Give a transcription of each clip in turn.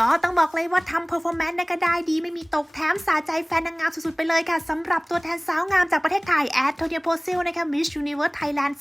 ก็ต้องบอกเลยว่าทำเพอร์ฟอร์แมนซ์ก็ได้ดีไม่มีตกแถมสาใจแฟนนางงามสุดๆ ไปเลยค่ะสำหรับตัวแทนสาวงามจากประเทศไทย แอดโทเนียโพซิลนะคะมิสยูนิเวิร์สไทยแลนด์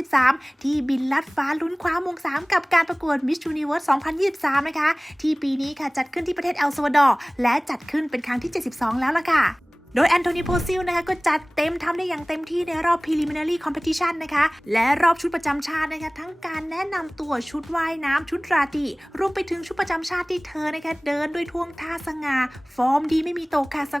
2023 ที่บินลัดฟ้าลุ้นคว้ามงสามกับการประกวดมิสยูนิเวิร์ส2023 นะคะ ที่ปีนี้ค่ะจัดขึ้นที่ประเทศเอลซัวาดอร์และจัดขึ้นเป็นครั้งที่ 72 แล้วล่ะค่ะ โดยแอนโทนีโพซิลนะคะก็จัดเต็มทำได้อย่างเต็มที่ในรอบ preliminary competition นะคะ และรอบชุดประจำชาตินะคะ ทั้งการแนะนำตัวชุดว่ายน้ำชุดราตรีรวมไปถึงชุดประจำชาติที่เธอนะคะ เดินด้วยท่วงท่าสง่าฟอร์มดีไม่มีตกค่ะสะ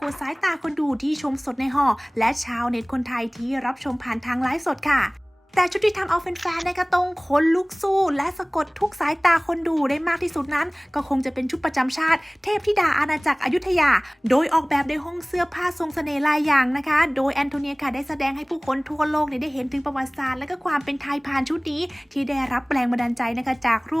กดสายตาคนดูที่ชมสดในหอและชาวเน็ตคนไทยที่รับชมผ่านทางไลฟ์สดค่ะ แต่ชุดที่ทำเอาแฟนๆนะคะต้องคนลุกสู้และสะกดทุกสายตาคนดูได้มากที่สุดนั้น ก็คงจะเป็นชุดประจำชาติ เทพธิดาอาณาจักรอยุธยา โดยออกแบบในห้องเสื้อผ้าทรงเสน่ห์ลายอย่างนะคะ โดยแอนโทเนียค่ะได้แสดงให้ผู้คนทั่วโลกเนี่ยได้เห็นถึงประวัติศาสตร์และก็ความเป็นไทยผ่านชุดนี้ ที่ได้รับแรงบันดาลใจนะคะจากรู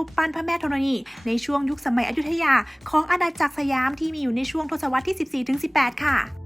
ปปั้นพระแม่ธรณี ในช่วงยุคสมัยอยุธยา ของอาณาจักรสยามที่มีอยู่ในช่วงทศวรรษที่ 14-18 ค่ะ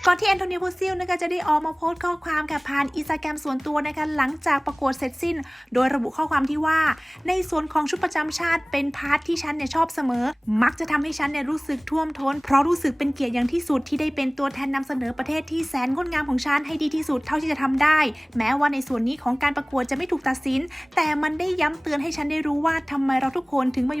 ก่อนที่แอนโทนีโพซิลนะคะจะได้ออกมาโพสต์ข้อความค่ะผ่านอินสตาแกรมส่วนตัวนะคะหลังจากประกวดเสร็จสิ้น โดยระบุข้อความที่ว่า ในส่วนของชุดประจำชาติเป็นพาร์ทที่ฉันเนี่ยชอบเสมอ มักจะทำให้ฉันเนี่ยรู้สึกท่วมท้น เพราะรู้สึกเป็นเกียรติอย่างที่สุดที่ได้เป็นตัวแทนนำเสนอประเทศที่แสนงดงามของฉันให้ดีที่สุดเท่าที่จะทำได้ แม้ว่าในส่วนนี้ของการประกวดจะไม่ถูกตัดสิน แต่มันได้ย้ำเตือนให้ฉันได้รู้ว่าทำไมเราทุกคนถึงมาอ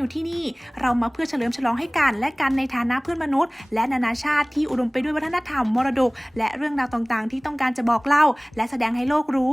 ยู่ที่นี่ เรามาเพื่อเฉลิมฉลองให้กันและกันในฐานะเพื่อนมนุษย์ และนานาชาติที่อุดมไปด้วยวัฒนธรรมมรดกและเรื่องราวต่างๆ ที่ต้องการจะบอกเล่า และแสดงให้โลกรู้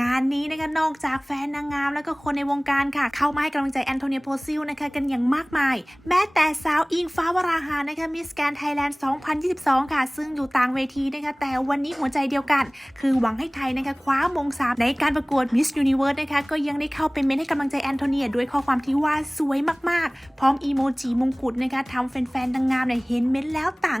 งานนี้นะคะนอกจากแฟนนางงาม แล้วก็คนในวงการค่ะ เข้ามาให้กำลังใจแอนโทเนียโพซิลนะคะกันอย่างมากมาย แม้แต่สาวอิงฟ้าวราหานะคะมิสแกนไทยแลนด์ 2022 ค่ะ ซึ่งอยู่ต่างเวทีนะคะแต่วันนี้หัวใจเดียวกัน คือหวังให้ไทยนะคะคว้ามงสามในการประกวด Miss Universe นะคะก็ยังได้เข้าไปเม้นให้กำลังใจแอนโทเนียด้วยข้อความที่ว่าสวยมากๆ พร้อมอีโมจิมงกุฎนะคะทำแฟนๆนางงามเนี่ยเห็นเม้นแล้วต่าง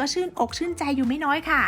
ก็ชื่นอกชื่นใจอยู่ไม่น้อยค่ะ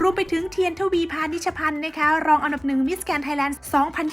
รวมไปถึงเทียนทวีพานิชพันธ์นะคะ รองอันดับหนึ่งมิสแกนไทยแลนด์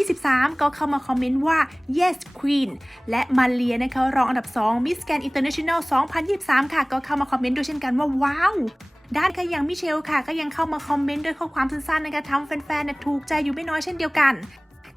2023 ก็เข้ามาคอมเมนต์ว่า yes queen และมาเลียนะคะ รองอันดับ2มิสแกนอินเตอร์เนชั่นแนล 2023 ค่ะ ก็เข้ามาคอมเมนต์ด้วยเช่นกันว่า ว้าว ด้านค่ะอย่างมิเชลค่ะ ก็ยังเข้ามาคอมเมนต์ด้วยข้อความสั้นๆนะคะทำแฟนๆถูกใจอยู่ไม่น้อยเช่นเดียวกัน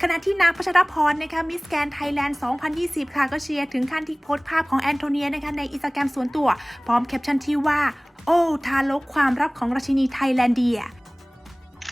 ขณะที่นางพัชรพรนะคะมิสแกนไทยแลนด์ 2020 ค่ะ ก็เชียร์ถึงขั้นที่โพสต์ภาพของแอนโทเนียนะคะในอินสตาแกรมส่วนตัว พร้อมแคปชั่นที่ว่า โอ้ทารกความรับของราชินีไทยแลนเดีย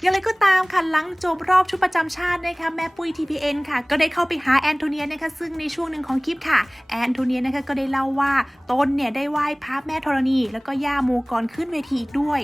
อย่างไรก็ตามค่ะหลังจบรอบชุดประจำชาตินะคะแม่ปุ้ย TPN ค่ะ ก็ได้เข้าไปหาแอนโทเนียนะคะซึ่งในช่วงหนึ่งของคลิปค่ะ แอนโทเนียนะคะก็ได้เล่าว่าตนเนี่ยได้ไหว้พระแม่ธรณี แล้วก็ย่าโมก่อนขึ้นเวทีอีกด้วย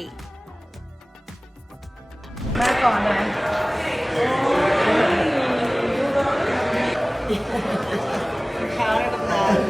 มาก่อนนะ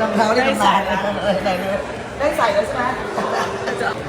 รองเท้าได้ตำนานเออใส่เลยได้ใส่แล้วใช่ไหม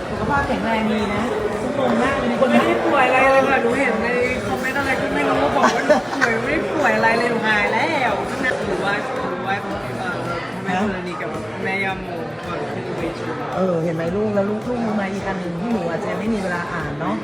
สุขภาพแข็งแรงดีนะทุกคนมากเลยคนไม่ได้ป่วยอะไรเลยค่ะหนูเห็นในคอมเมนต์อะไรก็ไม่รู้บอกว่าหนูป่วยไม่ได้ป่วยอะไรเลยหนูหายแล้วตั้งแต่หนูไหว้หนูไหว้พระเอ่อพระแม่ธรณีกับแม่ย่าโมก่อนขึ้นเวทีเออ เห็นไหมลูกแล้วลูกลูกรู้ไหมอีกอันหนึ่งที่หนูอาจจะไม่มีเวลาอ่านเนาะ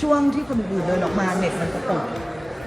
ช่วงที่คนอื่นเดินออกมาเน็ตมันกระตุก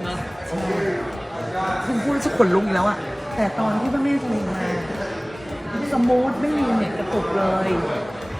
เนาะคุณพูดสักขนลุกอีกแล้วอะแต่ตอนที่พระแม่โทรมาสมูทไม่มีเน็ตกระตุกเลย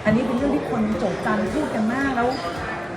อันนี้เป็นเรื่องที่คนจดจำพูดกันมากแล้ว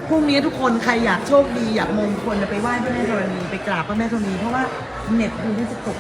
พรุ่งนี้ทุกคนใครอยากโชคดีอยากมงคลไปไหว้พระแม่ธรณีไปกราบพระแม่ธรณีเพราะว่าเน็ตดูไม่จะตก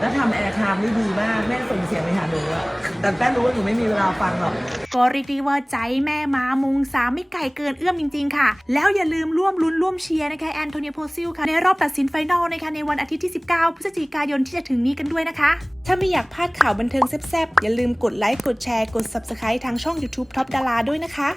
แล้วทำแอร์ไทม์ได้ดีมากแม่ส่งเสียงไปหาหนูอะแต่แป้รู้ว่าหนูไม่มีเวลาฟังหรอก ก็เรียกได้ว่าใจแม่มามุงสามไม่ไก่เกินเอื้อมจริง ๆ ค่ะ แล้วอย่าลืมร่วมลุ้นร่วมเชียร์นะคะแอนโทเนียโพซิลค่ะ ในรอบตัดสินไฟนอลนะคะในวันอาทิตย์ที่ 19 พฤศจิกายนที่จะถึงนี้กันด้วยนะคะ ถ้าไม่อยากพลาดข่าวบันเทิงแซ่บๆอย่าลืมกดไลค์กดแชร์กด Subscribe ทางช่อง YouTube Top Dara ด้วยนะคะ